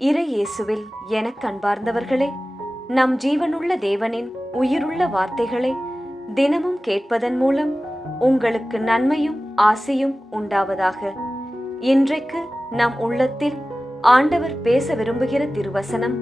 இறை இயேசுவில் எனக் அன்பார்ந்தவர்களே நம் ஜீவனுள்ள தேவனின் உயிருள்ள வார்த்தைகளை தினமும் கேட்பதன் மூலம் உங்களுக்கு நன்மையும் ஆசையும் உண்டாவதாக. இன்றைக்கு நம் உள்ளத்தில் ஆண்டவர் பேச விரும்புகிற திருவசனம்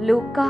லூக்கா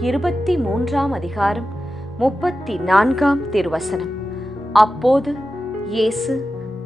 இருபத்தி மூன்றாம் அதிகாரம் முப்பத்தி நான்காம் திருவசனம். அப்போது இயேசு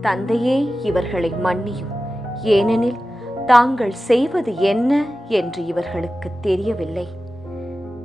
தந்தையே இவர்களை மன்னியும் ஏனெனில் தாங்கள் செய்வது என்ன என்று இவர்களுக்கு தெரியவில்லை.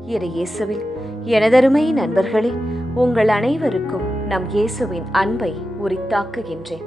இறை இயேசுவில் எனதருமை நண்பர்களே உங்கள் அனைவருக்கும் நம் இயேசுவின் அன்பை உரித்தாக்குகின்றேன்.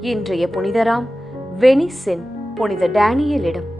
இன்றைய புனிதராம் வெனிசின் புனித டேனியலிடம்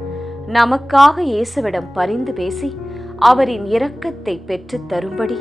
நமக்காக இயேசுவிடம் பரிந்து பேசி அவரின் இரக்கத்தை பெற்றுத் தரும்படி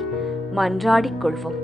மன்றாடிக் கொள்வோம்.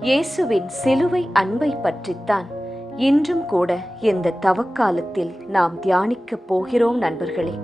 இயேசுவின் சிலுவை அன்பை பற்றித்தான் இன்றும் கூட இந்த தவக்காலத்தில் நாம் தியானிக்கப் போகிறோம் நண்பர்களே.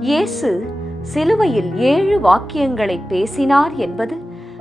இயேசு சிலுவையில் ஏழு வாக்கியங்களை பேசினார் என்பது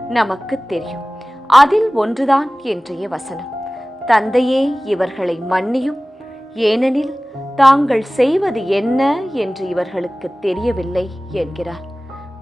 நமக்கு தெரியும். அதில் ஒன்றுதான் இன்றைய வசனம். தந்தையே இவர்களை மன்னியும். ஏனெனில் தாங்கள் செய்வது என்ன என்று இவர்களுக்கு தெரியவில்லை என்கிறார்.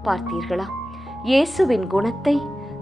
பார்த்தீர்களா? இயேசுவின் குணத்தை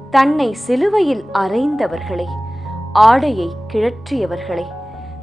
தன்னை சிலுவையில் அறைந்தவர்களை ஆடையை கிழற்றியவர்களே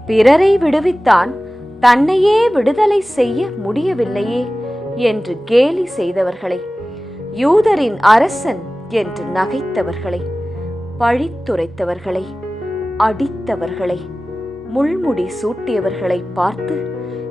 பிறரை விடுவித்தான் தன்னையே விடுதலை செய்ய முடியவில்லையே என்று கேலி செய்தவர்களை யூதரின் அரசன் என்று நகைத்தவர்களை பழித்துரைத்தவர்களை அடித்தவர்களை முள்முடி சூட்டியவர்களை பார்த்து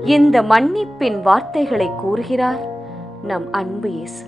இந்த மன்னிப்பின் வார்த்தைகளை கூறுகிறார் நம் அன்பு இயேசு.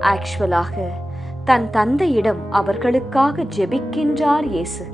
ஆக்சுவலாக தன் தந்தையிடம் அவர்களுக்காக ஜெபிக்கின்றார் இயேசு.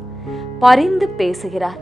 பரிந்து பேசுகிறார்.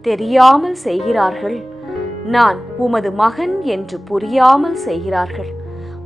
தெரியாமல் செய்கிறார்கள். நான் உமது மகன் என்று புரியாமல் செய்கிறார்கள்.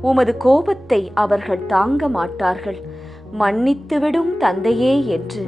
உமது கோபத்தை அவர்கள் தாங்க மாட்டார்கள். மன்னித்துவிடும் தந்தையே என்று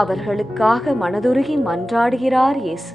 அவர்களுக்காக மனதுருகி மன்றாடுகிறார் இயேசு.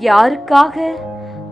யாருக்காக?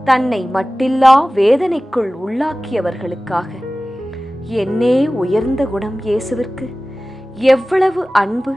தன்னை மட்டில்லா வேதனைக்குள் உள்ளாக்கியவர்களுக்காக. என்னே உயர்ந்த குணம் இயேசுவிற்கு. எவ்வளவு அன்பு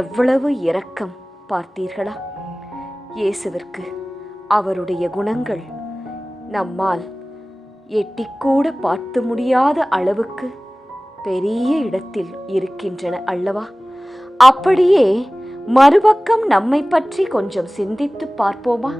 எவ்வளவு இரக்கம். பார்த்தீர்களா இயேசுவிற்கு அவருடைய குணங்கள் நம்மால் எட்டிக்கூட பார்த்து முடியாத அளவுக்கு பெரிய இடத்தில் இருக்கின்றன அல்லவா? அப்படியே மறுபக்கம் நம்மை பற்றி கொஞ்சம் சிந்தித்து பார்ப்போமா?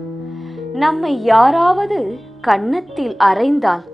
நம்மை யாராவது கன்னத்தில் அறைந்தால்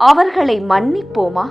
அவர்களை மன்னிப்போமா?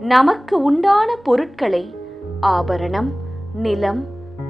நமக்கு உண்டான பொருட்களை ஆபரணம் நிலம்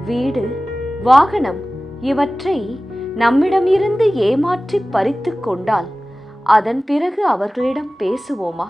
வீடு வாகனம் இவற்றை நம்மிடமிருந்து ஏமாற்றி பறித்து கொண்டால் அதன் பிறகு அவர்களிடம் பேசுவோமா?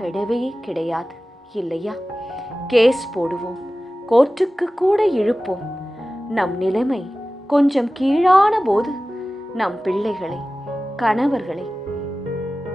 கிடையவே கிடையாது இல்லையா? கேஸ் போடுவோம் கோர்ட்டுக்கு கூட இழுப்போம். நம் நிலைமை கொஞ்சம் கீழான போது நம் பிள்ளைகளை கணவர்களை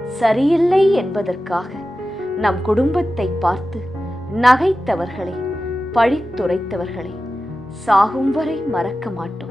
சரியில்லை என்பதற்காக நம் குடும்பத்தை பார்த்து நகைத்தவர்களை பழித்துரைத்தவர்களை சாகும் வரை மறக்க மாட்டோம்.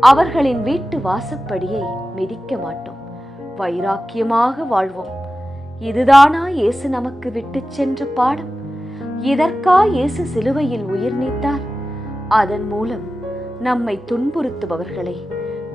அவர்களின் வீட்டு வாசப்படியை மிதிக்க மாட்டோம். வைராக்கியமாக வாழ்வோம். இதுதானா இயேசு நமக்கு விட்டுச் சென்ற பாடம்? இதற்கா இயேசு சிலுவையில் உயிர் நீத்தார்? அதன் மூலம் நம்மை துன்புறுத்துபவர்களை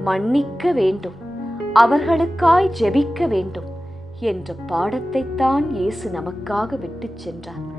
மன்னிக்க வேண்டும். அவர்களுக்காய் ஜெபிக்க வேண்டும் என்ற பாடத்தைத்தான் இயேசு நமக்காக விட்டுச் சென்றார்.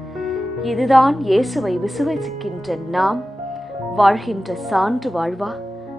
இதுதான் இயேசுவை விசுவசிக்கின்ற நாம் வாழ்கின்ற சான்று வாழ்வா?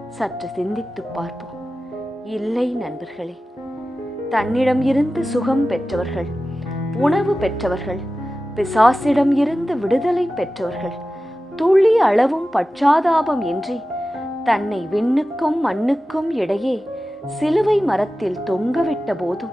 சற்று சிந்தித்துப் பார்ப்போம். இல்லை நண்பர்களே தன்னிடம் இருந்து சுகம் பெற்றவர்கள் உணவு பெற்றவர்கள் பிசாசிடம் இருந்து விடுதலை பெற்றவர்கள் துளி அளவும் பச்சாதாபம் இன்றி தன்னை விண்ணுக்கும் மண்ணுக்கும் இடையே சிலுவை மரத்தில் தொங்கவிட்ட போதும்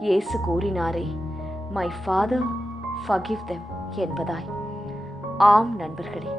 இயேசு கூறினாரே மை ஃபாதர் ஃபகிவ் தெம் என்பதாய். ஆம் நண்பர்களே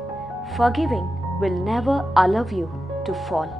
forgiving will never allow you to fall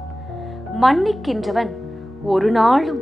மன்னிக்கின்றவன் ஒரு நாளும்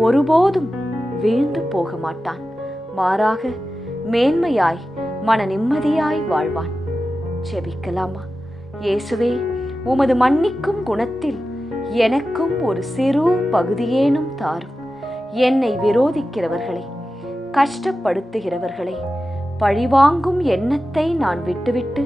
ஒருபோதும் வீழ்ந்து போக மாட்டான். மாறாக மேன்மையாய் மன நிம்மதியாய் வாழ்வான். செபிக்கலாமா இயேசுவே உமது மன்னிக்கும் குணத்தில் எனக்கும் ஒரு சிறு பகுதியேனும் தாரும். என்னை விரோதிக்கிறவர்களை கஷ்டப்படுத்துகிறவர்களை பழிவாங்கும் எண்ணத்தை நான் விட்டுவிட்டு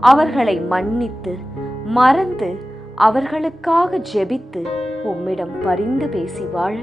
அவர்களை மன்னித்து மறந்து அவர்களுக்காக ஜெபித்து உம்மிடம் பரிந்து பேசி வாழ.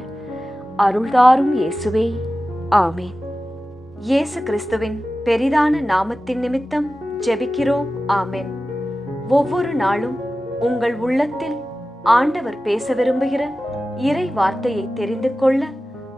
அருள்தாரும் இயேசுவே. ஆமேன். இயேசு கிறிஸ்துவின் பெரிதான நாமத்தின் நிமித்தம் ஜெபிக்கிறோம். ஆமேன். ஒவ்வொரு நாளும் உங்கள் உள்ளத்தில் ஆண்டவர் பேச விரும்புகிற இறை வார்த்தையை தெரிந்து கொள்ள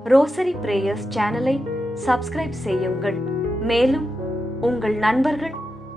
ரோசரி பிரேயர்ஸ் சேனலை சப்ஸ்கிரைப் செய்யுங்கள். மேலும் உங்கள் நண்பர்கள்